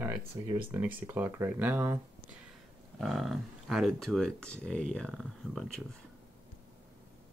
Alright, so here's the Nixie clock right now. Uh, added to it a, uh, a bunch of,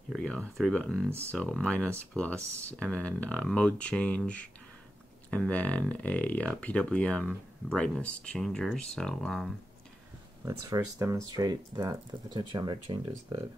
here we go, three buttons. So minus, plus, and then uh, mode change, and then a uh, PWM brightness changer. So um, let's first demonstrate that the potentiometer changes the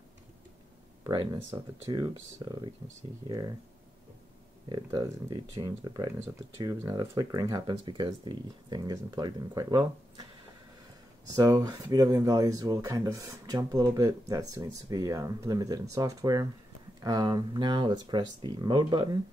brightness of the tubes. So we can see here it does indeed change the brightness of the tubes. Now the flickering happens because the thing isn't plugged in quite well. So the PWM values will kind of jump a little bit. That still needs to be um, limited in software. Um, now let's press the mode button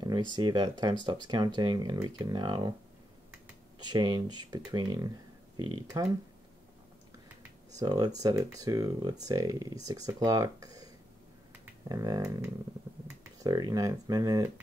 and we see that time stops counting and we can now change between the time. So let's set it to, let's say, 6 o'clock and then 39th minute,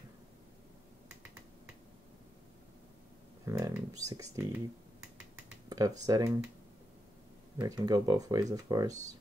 and then 60 of setting. We can go both ways, of course.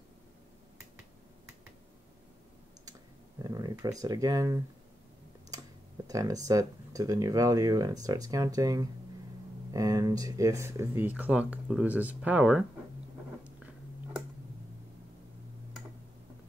And when we press it again, the time is set to the new value and it starts counting. And if the clock loses power,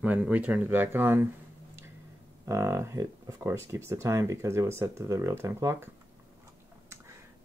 when we turn it back on, uh, it, of course, keeps the time because it was set to the real-time clock.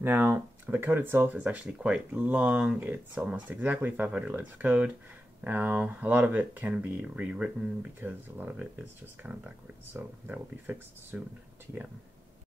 Now, the code itself is actually quite long. It's almost exactly 500 lines of code. Now, a lot of it can be rewritten because a lot of it is just kind of backwards, so that will be fixed soon, TM.